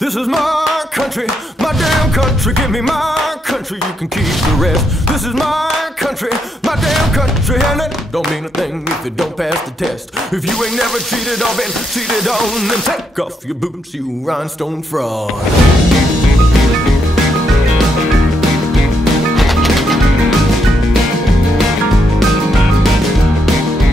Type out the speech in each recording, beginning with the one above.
This is my country, my damn country. Give me my country, you can keep the rest. This is my country, my damn country, and it don't mean a thing if it don't pass the test. If you ain't never cheated or been cheated on, then take off your boots, you rhinestone fraud.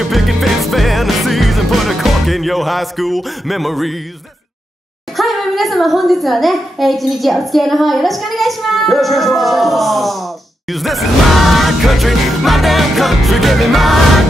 your picket fence fantasies and put a cork in your high school memories. はい、皆様本日はね、えー一日お付き合いの方よろしくお願いします。よろしくお願いします。 This is my country, my damn country. Give me my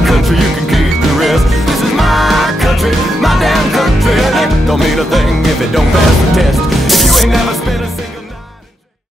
country, you can keep the rest. This is my country, my damn country. And it don't mean a thing if it don't pass